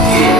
Yeah.